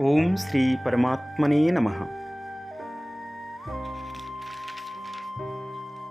ఓం శ్రీ పరమాత్మనే నమ.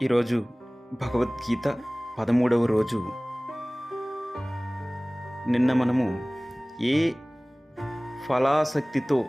ఈరోజు భగవద్గీత పదమూడవ రోజు. నిన్న మనము ఏ ఫలాసక్తితో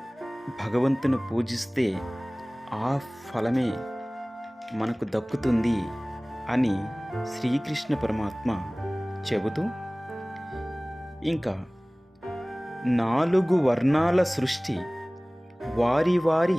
భగవంతుని పూజిస్తే ఆ ఫలమే మనకు దక్కుతుంది అని శ్రీకృష్ణ పరమాత్మ చెబుతూ ఇంకా నాలుగు వర్ణాల సృష్టి. వారి వారి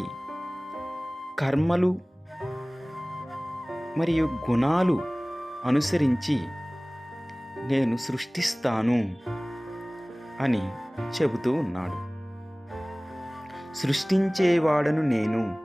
కర్మలు మరియు గుణాలు అనుసరించి నేను సృష్టిస్తాను అని చెబుతూ ఉన్నాడు. సృష్టించేవాడను నేను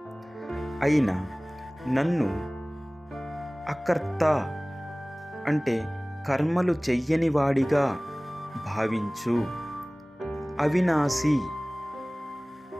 అయిన నన్ను అకర్త అంటే కర్మలు చెయ్యని వాడిగా భావించు. అవినాశి.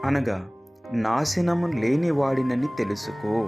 అనగా నాశనము లేనివాడినని తెలుసుకో.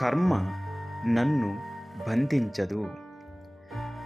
కర్మ నన్ను బంధించదు.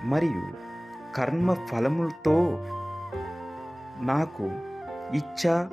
మరియు కర్మ ఫలములతో నాకు ఇచ్చ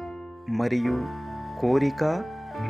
మరియు కోరిక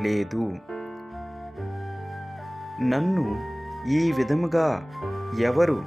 లేదు. నన్ను ఈ విధముగా ఎవరు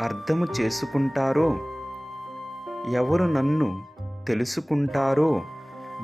అర్థము చేసుకుంటారో ఎవరు నన్ను తెలుసుకుంటారో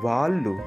వాళ్ళు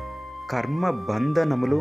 కర్మ బంధనములో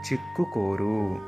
చిక్కుకోరు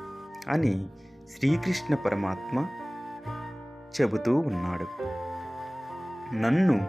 అని శ్రీకృష్ణ పరమాత్మ చెబుతూ ఉన్నాడు. నన్ను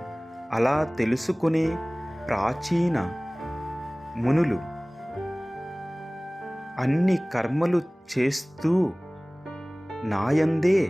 అలా తెలుసుకునే ప్రాచీన మునులు అన్ని కర్మలు చేస్తూ నాయందే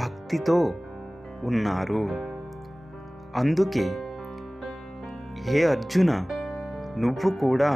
భక్తితో ఉన్నారు. అందుకే హే అర్జున నువ్వు కూడా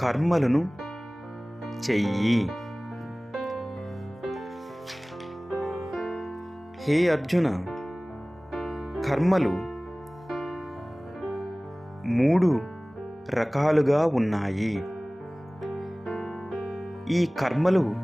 కర్మలను చెయ్యి. హే అర్జున కర్మలు మూడు రకాలుగా ఉన్నాయి. ఈ కర్మలు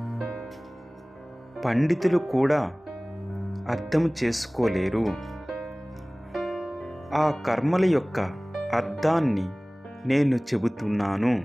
పండితులు కూడా అర్థం చేసుకోలేరు. ఆ కర్మల యొక్క అర్థాన్ని నేను చెబుతున్నాను.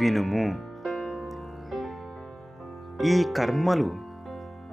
వినుము. ఈ కర్మలు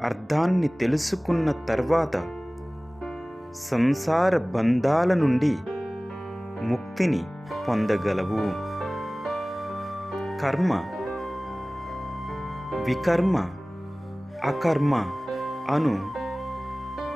అర్థాన్ని తెలుసుకున్న తర్వాత సంసార బంధాల నుండి ముక్తిని పొందగలవు. కర్మ వికర్మ అకర్మ అను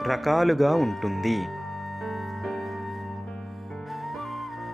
రకాలుగా ఉంటుంది.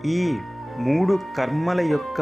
ఈ మూడు కర్మల యొక్క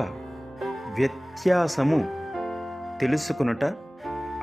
వ్యత్యాసము తెలుసుకునుట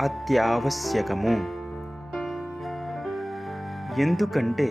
అత్యావశ్యకము. ఎందుకంటే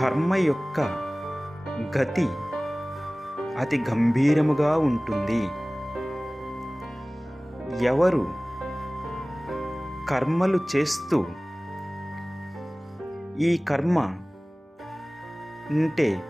కర్మ యొక్క గతి అతి గంభీరముగా ఉంటుంది. ఎవరు కర్మలు చేస్తూ ఈ కర్మ అంటే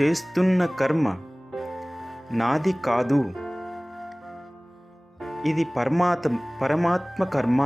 చేస్తున్న కర్మ నాది కాదు. ఇది పరమాత్మ పరమాత్మ కర్మ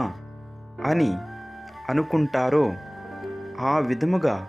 అని అనుకుంటారో ఆ విధముగా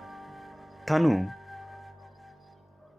తను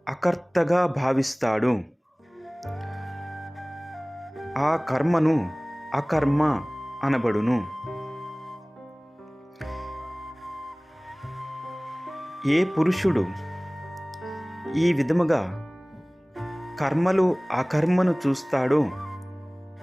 అకర్తగా భావిస్తాడు. ఆ కర్మను అకర్మ అనబడును. ఏ పురుషుడు ఈ విధముగా కర్మలు అకర్మను చూస్తాడో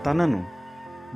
తనను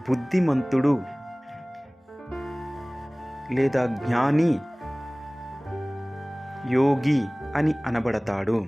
బుద్ధిమంతుడు లేదా జ్ఞాని యోగి అని అనబడతాడు.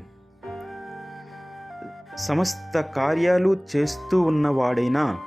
సమస్త కార్యాలు చేస్తూ ఉన్నవాడైనా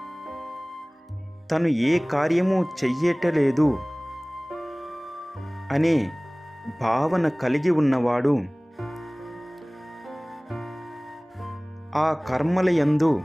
తను ఏ కార్యము చెయ్యటలేదు అనే భావన కలిగి ఉన్నవాడు. ఆ కర్మల యందు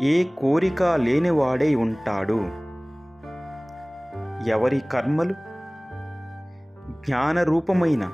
ఏ కోరిక లేనివాడై ఉంటాడు. ఎవరి కర్మలు? జ్ఞానరూపమైన.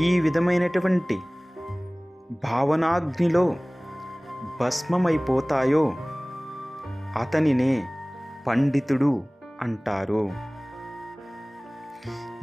ఈ విధమైనటువంటి భావనాగ్నిలో భస్మమైపోతాయో అతనినే పండితుడు అంటారు.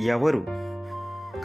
ఎవరు?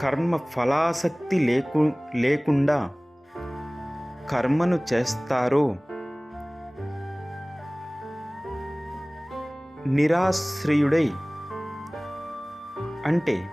కర్మ ఫలాసక్తి లేకు లేకుండా కర్మను చేస్తారో? నిరాశ్రయుడై అంటే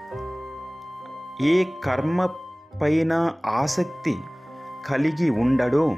ఏ కర్మ పైన ఆసక్తి కలిగి ఉండడో?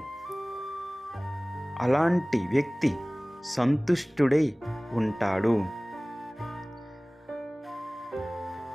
అలాంటి వ్యక్తి సంతుష్టుడై ఉంటాడు.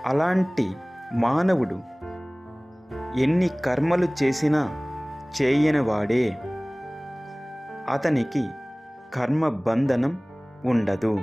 అలాంటి మానవుడు ఎన్ని కర్మలు చేసినా చేయనివాడే. అతనికి కర్మ బంధనం ఉండదు.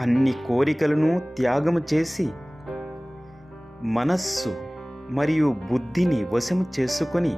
అన్ని కోరికలను త్యాగము చేసి మనస్సు మరియు బుద్ధిని వశము చేసుకొని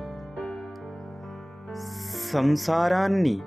సంసారాన్ని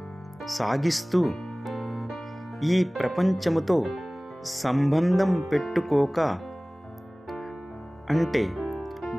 సాగిస్తూ ఈ ప్రపంచముతో సంబంధం పెట్టుకోక అంటే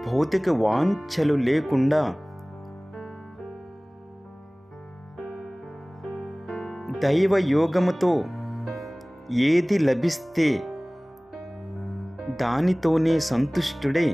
భౌతిక వాంఛలు లేకుండా దైవ యోగముతో ఏది లభిస్తే దానితోనే సంతుష్టుడే.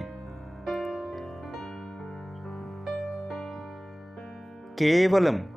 కేవలం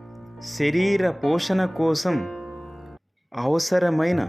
శరీర పోషణ కోసం అవసరమైన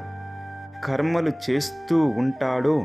కర్మలు చేస్తూ ఉంటాడో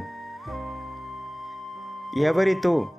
ఎవరితో?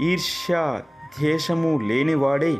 ఈర్ష్య ద్వేషము లేనివాడే.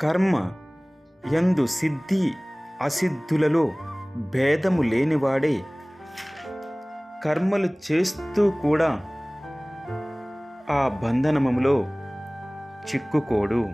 కర్మ యందు సిద్ధి అసిద్ధులలో భేదము లేనివాడే. కర్మలు చేస్తూ కూడా ఆ బంధనములో చిక్కుకోడు.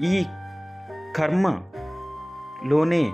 ఈ కర్మలోనే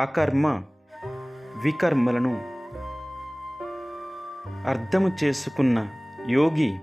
అకర్మ వికర్మలను అర్థము చేసుకున్న యోగి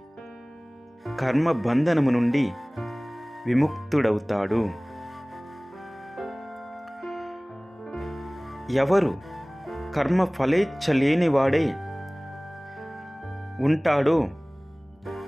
కర్మ బంధనము నుండి విముక్తుడవుతాడు. ఎవరు కర్మ ఫలేచ్ఛ లేనివాడే ఉంటాడో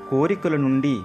కోరికల నుండి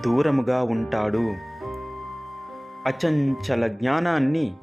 దూరముగా ఉంటాడు. అచంచల జ్ఞానాన్ని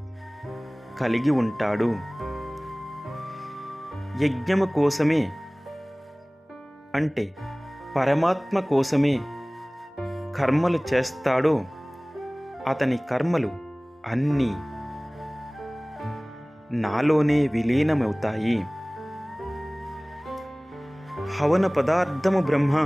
కలిగి ఉంటాడు. యజ్ఞము కోసమే అంటే పరమాత్మ కోసమే కర్మలు చేస్తాడో అతని కర్మలు అన్నీ నాలోనే విలీనమవుతాయి. హవన పదార్థము బ్రహ్మ.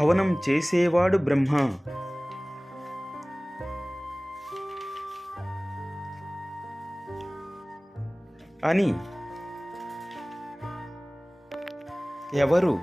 హవనం చేసేవాడు బ్రహ్మ. అని ఎవరు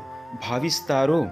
భావిస్తారో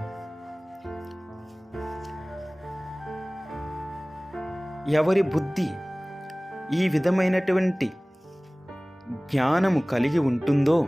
ఎవరి బుద్ధి ఈ విధమైనటువంటి జ్ఞానము కలిగి ఉంటుందో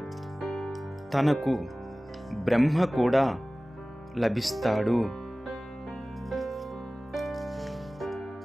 తనకు బ్రహ్మ కూడా లభిస్తాడు.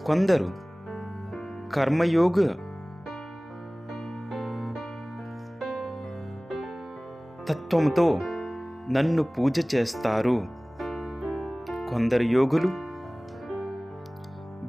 కొందరు కర్మయోగ తత్వముతో నన్ను పూజ చేస్తారు. కొందరు యోగులు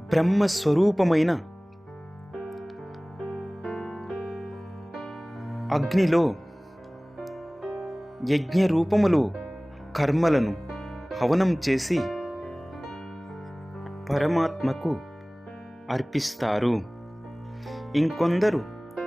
బ్రహ్మస్వరూపమైన అగ్నిలో యజ్ఞ రూపములు కర్మలను హవనం చేసి పరమాత్మకు అర్పిస్తారు. ఇంకొందరు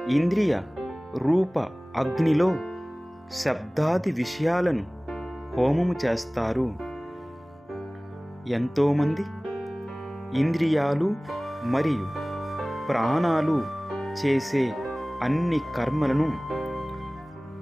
ఇంద్రియ రూప అగ్నిలో శబ్దాది విషయాలను హోమము చేస్తారు. ఎంతోమంది ఇంద్రియాలు మరియు ప్రాణాలు చేసే అన్ని కర్మలను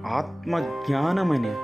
ఆత్మజ్ఞానమనే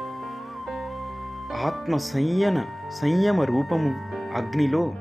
ఆత్మ సంయన సంయమ రూపము అగ్నిలో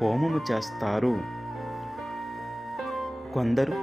హోమము చేస్తారు. కొందరు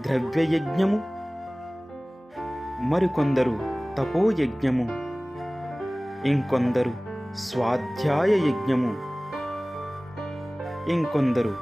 ద్రవ్యయజ్ఞము మరికొందరు తపోయజ్ఞము. ఇంకొందరు స్వాధ్యాయ యజ్ఞము ఇంకొందరు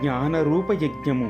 జ్ఞానరూప యజ్ఞము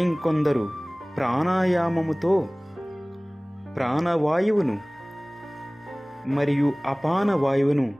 ఇంకొందరు ప్రాణాయామముతో ప్రాణవాయువును మరియు అపాన వాయువును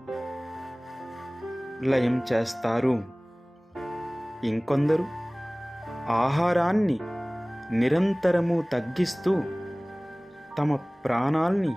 లయం చేస్తారు. ఇంకొందరు ఆహారాన్ని నిరంతరము తగ్గిస్తూ తమ ప్రాణాల్ని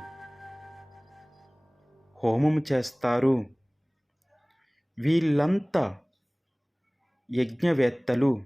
హోమం చేస్తారు. వీళ్ళంతా యజ్ఞవేత్తలు.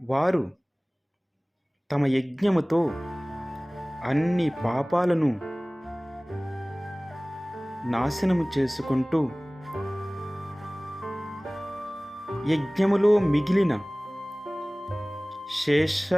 వారు తమ యజ్ఞముతో అన్ని పాపాలను నాశనము చేసుకుంటూ యజ్ఞములో మిగిలిన శేష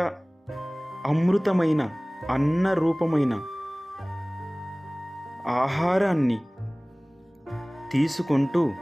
అమృతమైన అన్న రూపమైన ఆహారాన్ని తీసుకుంటూ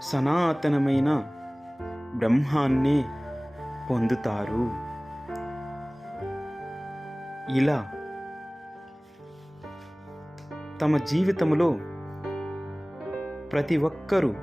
సనాతనమైన బ్రహ్మాన్ని పొందుతారు. ఇలా తమ జీవితంలో ప్రతి ఒక్కరూ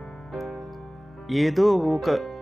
ఏదో ఒక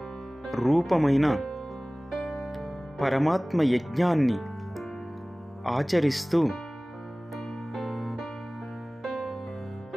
రూపమైన పరమాత్మ యజ్ఞాన్ని ఆచరిస్తూ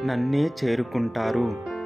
నన్నే చేరుకుంటారు.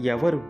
ఎవరు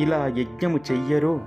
ఇలా యజ్ఞము చెయ్యరో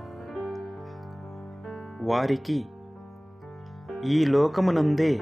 వారికి ఈ లోకమునందే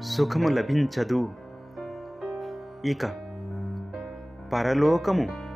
సుఖము లభించదు. ఇక పరలోకము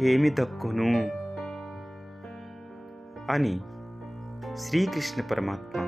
ఏమి దక్కును? అని శ్రీకృష్ణ పరమాత్మ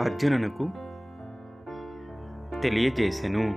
అర్జునునకు తెలియజేసెను.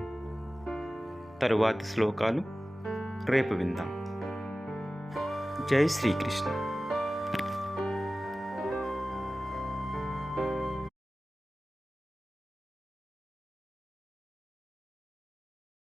తరువాతి శ్లోకాలు రేపు విందాం. జై శ్రీకృష్ణ.